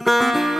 Müzik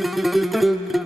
Müzik